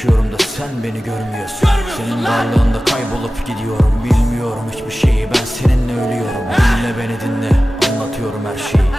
geçiyorum da sen beni görmüyorsun. Senin varlığında kaybolup gidiyorum. Bilmiyorum hiçbir şeyi ben seninle ölüyorum. Dinle beni dinle. Anlatıyorum her şeyi.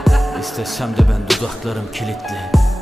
İstesem de ben dudaklarım kilitli.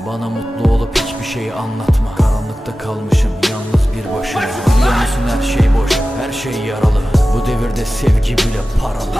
Bana mutlu olup hiçbir şeyi anlatma. Karanlıkta kalmışım yalnız bir başıma. Biliyor musun her şey boş her şey yaralı. Bu devirde sevgi bile paralı.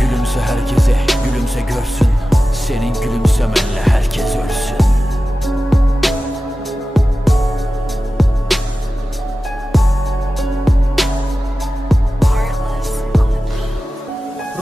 Gülümse herkese gülümse görsün. Senin gülümsemenle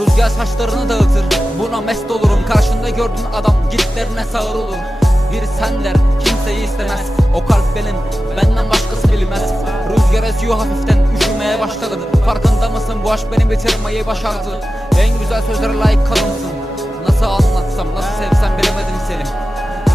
Rüzgar saçlarını dağıtır. Buna mest olurum. Karşında gördüğün adam gitlerine sağır olur. Bir sen der kimseyi istemez. O kalp benim benden başkası bilmez. Rüzgar esiyor hafiften üşümeye başladım. Farkında mısın? Bu aşk beni bitirmeyi başardı. En güzel sözlere layık kalınsın Nasıl anlatsam nasıl sevsem bilemedim seni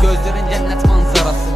Gözlerin cennet manzarası.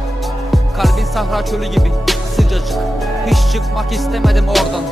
Kalbin sahra çölü gibi sıcacık. Hiç çıkmak istemedim oradan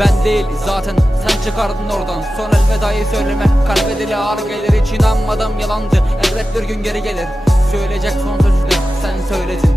ben değil zaten sen çıkardın oradan. Son elvedayı söyleme. Kalbe dili ağır gelir Hiç inanmadım yalancı. Elbet bir gün geri gelir. Söyleyecek son sözü de sen söyledin.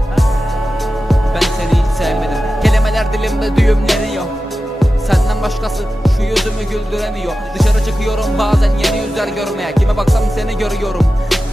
Ben seni hiç sevmedim. Kelimeler dilimde düğümleniyor Senden başkası şu yüzümü güldüremiyor. Dışarı çıkıyorum bazen yeni yüzler görmeye. Kime baksam seni görüyorum.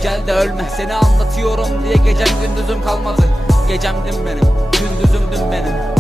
Gel de ölme seni anlatıyorum diye gecem gündüzüm kalmadı. Gecemdin benim gündüzümdün benim